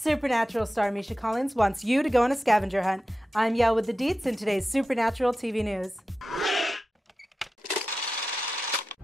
Supernatural star Misha Collins wants you to go on a scavenger hunt. I'm Yael with the deets in today's Supernatural TV news.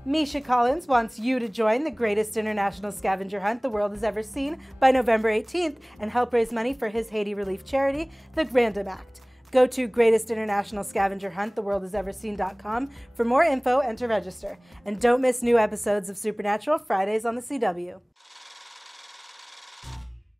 Misha Collins wants you to join the greatest international scavenger hunt the world has ever seen by November 18th and help raise money for his Haiti relief charity, the Random Act. Go to Greatest International Scavenger Hunt the World Has Ever Seen.com for more info and to register. And don't miss new episodes of Supernatural Fridays on the CW.